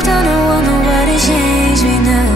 I don't know, want nobody changed me now.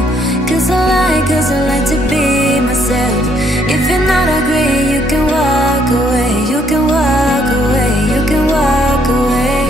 Cause I like, cause I like to be myself. If you're not agree, you can walk away. You can walk away, you can walk away.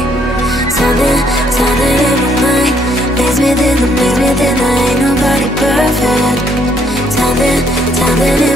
Something, time in my mind Makes me think, makes me think I ain't nobody perfect. Time Something, time in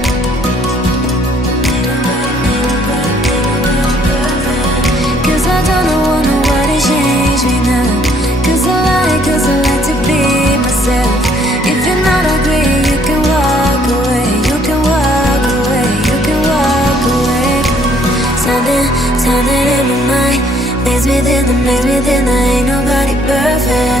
that ain't nobody perfect.